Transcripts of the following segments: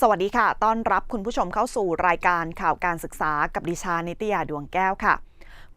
สวัสดีค่ะ ต้อนรับคุณผู้ชมเข้าสู่รายการข่าวการศึกษากับดิชานิตยาดวงแก้วค่ะ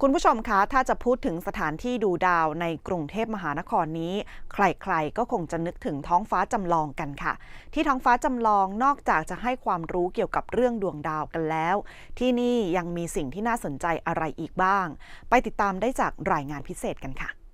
คุณผู้ชมคะ ถ้าจะพูดถึงสถานที่ดูดาวในกรุงเทพมหานครนี้ ใครๆ ก็คงจะนึกถึงท้องฟ้าจำลองกันค่ะ ที่ท้องฟ้าจำลองนอกจากจะให้ความรู้เกี่ยวกับเรื่องดวงดาวกันแล้ว ที่นี่ยังมีสิ่งที่น่าสนใจอะไรอีกบ้าง ไปติดตามได้จากรายงานพิเศษกันค่ะ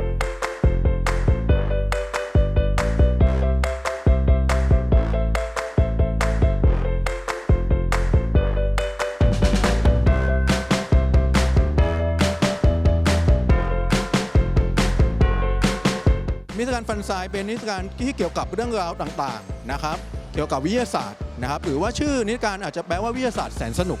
นิทรรศการฟันทรายเป็นนิทรรศการที่เกี่ยวกับเรื่องราวต่างๆนะครับ เกี่ยวกับวิทยาศาสตร์นะครับหรือว่าชื่อนิทรรศการอาจจะแปลว่าวิทยาศาสตร์แสนสนุก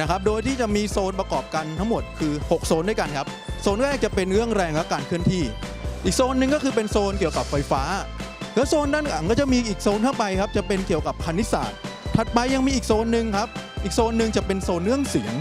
นะครับโดยที่จะมีโซนประกอบกันทั้งหมดคือ 6 โซนด้วยกันครับโซนแรกจะเป็นเรื่องแรงและการเคลื่อนที่ อีกโซนหนึ่งก็คือเป็นโซนเกี่ยวกับไฟฟ้า แล้วโซนด้านหลังก็จะมีอีกโซนเข้าไปครับจะเป็นเกี่ยวกับคณิตศาสตร์ ถัดไปยังมีอีกโซนหนึ่งครับอีกโซนหนึ่งจะเป็นโซนเรื่องเสียง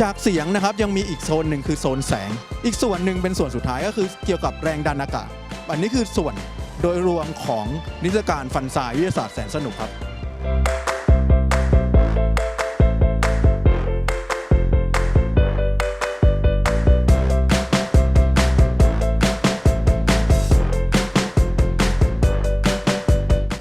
จากเสียงนะครับยังมีอีกโซนหนึ่งคือโซนแสง อีกส่วนหนึ่งเป็นส่วนสุดท้ายก็คือเกี่ยวกับแรงดันอากาศ อันนี้คือส่วนโดยรวมของนิทรรศการฟันทรายวิทยาศาสตร์แสนสนุกครับ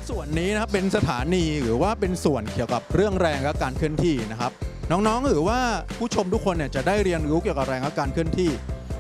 ส่วนนี้นะครับเป็นสถานีหรือว่าเป็นส่วนเกี่ยวกับเรื่องแรงและการเคลื่อนที่นะครับ น้องๆหรือว่าผู้ชมทุกคนเนี่ยจะได้เรียนรู้เกี่ยวกับแรงและการเคลื่อนที่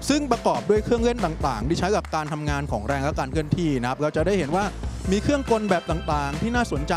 ซึ่งประกอบด้วยเครื่องเล่นต่างๆ ที่ใช้กับการทำงานของแรงและการเคลื่อนที่นะครับเราจะได้เห็นว่ามีเครื่องกลแบบต่างๆ ที่น่าสนใจ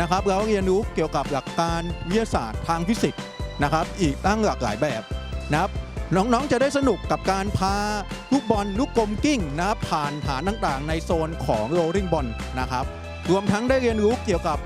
นะครับแล้วเรียนรู้เกี่ยวกับหลักการวิทยาศาสตร์ทางฟิสิกส์นะครับ อีกตั้งหลากหลายแบบนะครับน้องๆ จะได้สนุกกับการพาลูกบอลลูกกลมกิ้งนะครับผ่านฐานต่างๆ ในโซนของโรลลิงบอลนะครับรวมทั้งได้เรียนรู้เกี่ยวกับ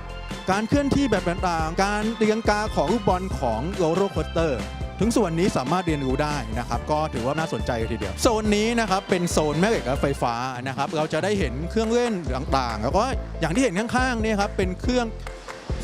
การเคลื่อนที่แบบต่างๆ การเรียงกาของลูกบอลของโรลเลอร์โคสเตอร์ ถึงส่วนนี้สามารถเรียนรู้ได้นะครับก็ถือว่าน่าสนใจทีเดียวโซนนี้นะครับเป็นโซนแม่เหล็กและไฟฟ้านะครับเราจะได้เห็นเครื่องเล่นต่างๆ แล้วก็อย่างที่เห็นข้างๆนี่ครับเป็นเครื่อง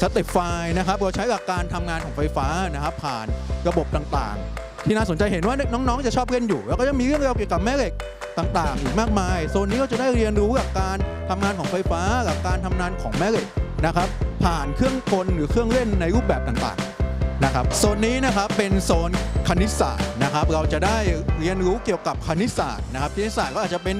สเต็ปไฟนะครับเราใช้หลักการทำงานของไฟฟ้านะครับผ่านระบบต่างๆ ที่น่าสนใจเห็นว่าน้องๆจะชอบเล่นอยู่ แล้วก็จะมีเรื่องราวเกี่ยวกับแม่เหล็กต่างๆอีกมากมาย โซนนี้ก็จะได้เรียนรู้หลักการทำงานของไฟฟ้าหลักการทำงานของแม่เหล็กนะครับผ่านเครื่องกลหรือเครื่องเล่นในรูปแบบต่างๆ นะครับโซนนี้นะครับเป็นโซนคณิตศาสตร์นะครับ เราจะได้เรียนรู้เกี่ยวกับคณิตศาสตร์นะครับคณิตศาสตร์ก็อาจจะเป็น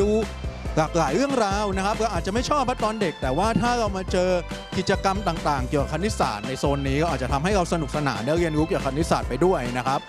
ดูหลากหลายเรื่องราวนะครับเราอาจจะไม่ชอบตอนเด็ก แต่ว่าถ้าเรามาเจอกิจกรรมต่างๆ เกี่ยวกับคณิตศาสตร์ในโซนนี้ก็อาจจะทำให้เราสนุกสนานได้เรียนรู้เกี่ยวกับคณิตศาสตร์ไปด้วยนะครับ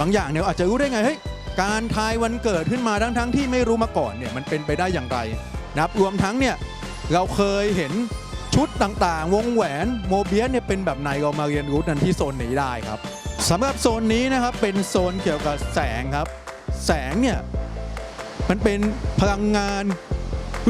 บางอย่างเนี่ยอาจจะรู้ได้ไงเฮ้ยการทายวันเกิดขึ้นมาทั้งทั้งๆที่ไม่รู้มาก่อนเนี่ยมันเป็นไปได้อย่างไรนะครับรวมทั้งเนี่ยเราเคยเห็น ชุดต่างๆ วงแหวนโมเบียสเนี่ยเป็นแบบไหนเรามาเรียนรู้กันที่โซนนี้ได้ครับสำหรับโซนนี้นะครับเป็นโซนเกี่ยวกับแสงครับ แสงเนี่ยมันเป็นพลังงาน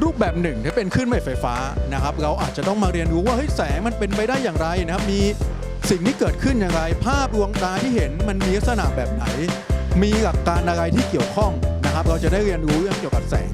รูปแบบหนึ่งที่เป็นคลื่นไฟฟ้านะครับ เราอาจจะต้องมาเรียนรู้ว่าเฮ้ยแสงมันเป็นไปได้อย่างไรนะครับ มีสิ่งที่เกิดขึ้นอย่างไร ภาพดวงตาที่เห็นมันมีลักษณะแบบไหน มีหลักการอะไรที่เกี่ยวข้องนะครับ เราจะได้เรียนรู้เรื่องเกี่ยวกับแสง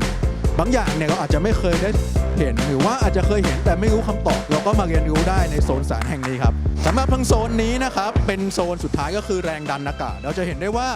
บางอย่างเนี่ยเราอาจจะไม่เคยได้เห็นหรือว่าอาจจะเคยเห็นแต่ไม่รู้คำตอบ เราก็มาเรียนรู้ได้ในโซนสารแห่งนี้ครับสำหรับทั้งโซนนี้นะครับเป็นโซนสุดท้ายก็คือแรงดันอากาศ เราจะเห็นได้ว่า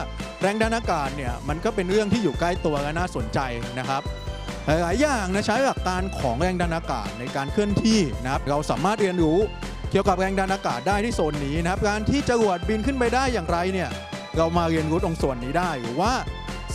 แรงดันอากาศเนี่ยมันก็เป็นเรื่องที่อยู่ใกล้ตัวและน่าสนใจนะครับหลายๆอย่างนะใช้หลักการของแรงดันอากาศในการเคลื่อนที่นะครับเราสามารถเรียนรู้เกี่ยวกับแรงดันอากาศได้ที่โซนนี้นะครับการที่จรวดบินขึ้นไปได้อย่างไรเนี่ยเรามาเรียนรู้ตรงส่วนนี้ได้หรือว่า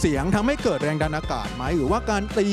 เสียงทำให้เกิดแรงดันอากาศไหมหรือว่าการตี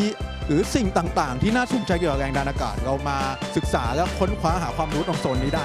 หรือสิ่งต่างๆ ที่น่าสนใจเกี่ยวกับแรงดันอากาศ เรามาศึกษาและค้นคว้าหาความรู้ตรงโซนนี้ได้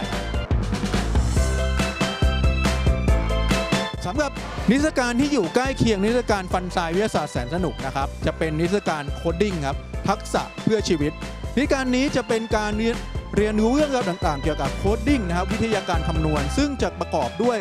สำหรับนิทรรศการที่อยู่ใกล้เคียงนิทรรศการฟันทรายวิทยาศาสตร์แสนสนุกนะครับจะเป็นนิทรรศการโคดดิ้งครับทักษะเพื่อชีวิตนิทรรศการนี้จะเป็นการเรียนเรียนรู้เรื่องราวต่างๆ เกี่ยวกับโคดดิ้งนะครับวิทยาการคำนวณ ซึ่งจะประกอบด้วย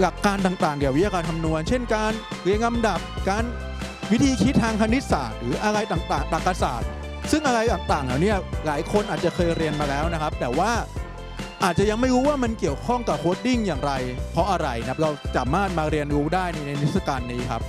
หลักการต่างๆเกี่ยวกับวิทยาการคำนวณ เช่นการเรียงลำดับการวิธีคิดทางคณิตศาสตร์ หรืออะไรต่างๆตรรกศาสตร์ ซึ่งอะไรต่างๆเหล่านี้หลายคนอาจจะเคยเรียนมาแล้วนะครับ แต่ว่าอาจจะยังไม่รู้ว่ามันเกี่ยวข้องกับโคดดิ้งอย่างไร เพราะอะไรนะครับเราสามารถมาเรียนรู้ได้ในนิทรรศการนี้ครับ